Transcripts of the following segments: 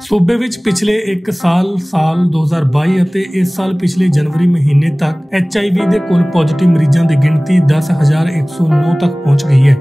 ਸੂਬੇ ਵਿੱਚ ਪਿਛਲੇ 1 ਸਾਲ ਸਾਲ 2022 ਅਤੇ ਇਸ ਸਾਲ ਪਿਛਲੇ ਜਨਵਰੀ ਮਹੀਨੇ ਤੱਕ ਐਚਆਈਵੀ ਦੇ ਕੁੱਲ ਪੋਜ਼ਿਟਿਵ ਮਰੀਜ਼ਾਂ ਦੀ ਗਿਣਤੀ 10109 ਤੱਕ ਪਹੁੰਚ ਗਈ ਹੈ।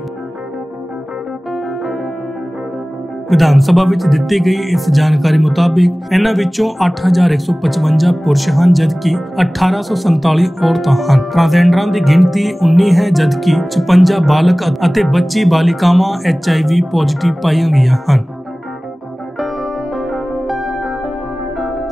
ਵਿਧਾਨ ਸਭਾ ਵਿੱਚ ਦਿੱਤੀ ਗਈ ਇਸ ਜਾਣਕਾਰੀ ਮੁਤਾਬਿਕ ਇਹਨਾਂ ਵਿੱਚੋਂ 8155 ਪੁਰਸ਼ ਹਨ, ਜਦਕਿ 1847 ਔਰਤਾਂ ਹਨ। ਟ੍ਰਾਂਸਜੈਂਡਰਾਂ ਦੀ ਗਿਣਤੀ 19 ਹੈ, ਜਦਕਿ 56 ਬਾਲਕ ਅਤੇ ਬੱਚੀ ਬਾਲਿਕਾਵਾਂ ਐਚਆਈਵੀ ਪੋਜ਼ਿਟਿਵ ਪਾਈਆਂ ਗਈਆਂ ਹਨ।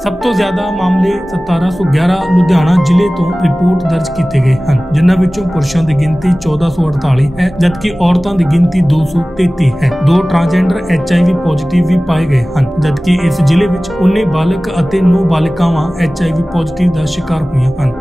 ਸਭ ਤੋਂ ਜ਼ਿਆਦਾ ਮਾਮਲੇ 1711 ਲੁਧਿਆਣਾ ਜ਼ਿਲ੍ਹੇ ਤੋਂ ਰਿਪੋਰਟ ਦਰਜ ਕੀਤੇ ਗਏ ਹਨ, ਜਿਨ੍ਹਾਂ ਵਿੱਚੋਂ ਪੁਰਸ਼ਾਂ ਦੀ ਗਿਣਤੀ 1448 ਹੈ, ਜਦਕਿ ਔਰਤਾਂ ਦੀ ਗਿਣਤੀ 233 ਹੈ। ਦੋ ਟ੍ਰਾਂਸਜੈਂਡਰ ਐਚਆਈਵੀ ਪੋਜ਼ਿਟਿਵ ਵੀ ਪਾਏ ਗਏ ਹਨ, ਜਦਕਿ ਇਸ ਜ਼ਿਲ੍ਹੇ ਵਿੱਚ 19 ਬਾਲਕ ਅਤੇ 9 ਬਾਲਿਕਾਵਾਂ ਐਚਆਈਵੀ ਪੋਜ਼ਿਟਿਵ ਦਾ ਸ਼ਿਕਾਰ ਹੋਈਆਂ ਹਨ।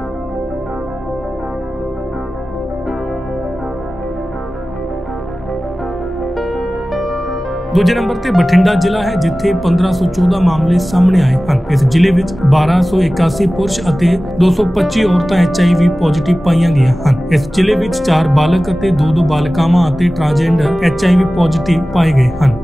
ਦੂਜੇ ਨੰਬਰ ਤੇ ਬਠਿੰਡਾ ਜ਼ਿਲ੍ਹਾ ਹੈ, ਜਿੱਥੇ 1514 ਮਾਮਲੇ ਸਾਹਮਣੇ ਆਏ ਹਨ। ਇਸ ਜ਼ਿਲ੍ਹੇ ਵਿੱਚ 1281 ਪੁਰਸ਼ ਅਤੇ 225 ਔਰਤਾਂ ਐਚਆਈਵੀ ਪੋਜ਼ਿਟਿਵ ਪਾਈਆਂ ਗਈਆਂ ਹਨ। ਇਸ ਜ਼ਿਲ੍ਹੇ ਵਿੱਚ 4 ਬਾਲਕ ਅਤੇ 2-2 ਬਾਲਕਾਵਾਂ ਅਤੇ ਟ੍ਰਾਂਸਜੈਂਡਰ ਐਚਆਈਵੀ ਪੋਜ਼ਿਟਿਵ ਪਾਏ ਗਏ ਹਨ।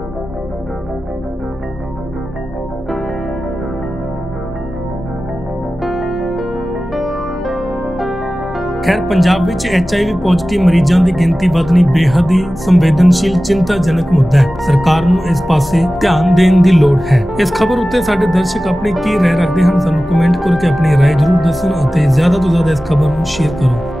ਖੈਰ, ਪੰਜਾਬ ਵਿੱਚ ਐਚਆਈਵੀ ਪੋਜ਼ਿਟਿਵ ਮਰੀਜ਼ਾਂ ਦੀ ਗਿਣਤੀ ਵਧਣੀ ਬੇਹੱਦ ਹੀ ਸੰਵੇਦਨਸ਼ੀਲ, ਚਿੰਤਾਜਨਕ ਮੁੱਦਾ ਹੈ। ਸਰਕਾਰ ਨੂੰ ਇਸ ਪਾਸੇ ਧਿਆਨ ਦੇਣ ਦੀ ਲੋੜ ਹੈ। ਇਸ ਖਬਰ ਉੱਤੇ ਸਾਡੇ ਦਰਸ਼ਕ ਆਪਣੀ ਕੀ ਰਾਏ ਰੱਖਦੇ ਹਨ, ਸਾਨੂੰ ਕਮੈਂਟ ਕਰਕੇ ਆਪਣੀ ਰਾਏ ਜ਼ਰੂਰ ਦੱਸਣ ਅਤੇ ਜ਼ਿਆਦਾ ਤੋਂ ਜ਼ਿਆਦਾ ਇਸ ਖਬਰ ਨੂੰ ਸ਼ੇਅਰ ਕਰੋ।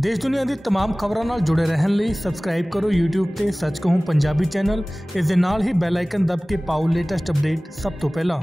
ਦੇਸ਼ ਦੁਨੀਆ ਦੀ तमाम ਖਬਰਾਂ ਨਾਲ ਜੁੜੇ ਰਹਿਣ ਲਈ ਸਬਸਕ੍ਰਾਈਬ ਕਰੋ YouTube ਤੇ ਸੱਚ ਕਹੂੰ ਪੰਜਾਬੀ ਚੈਨਲ ਇਸ ਦੇ ਨਾਲ ਹੀ ਬੈਲ ਆਈਕਨ ਦਬ ਕੇ ਪਾਓ ਲੇਟੈਸਟ ਅਪਡੇਟ ਸਭ ਤੋਂ ਪਹਿਲਾਂ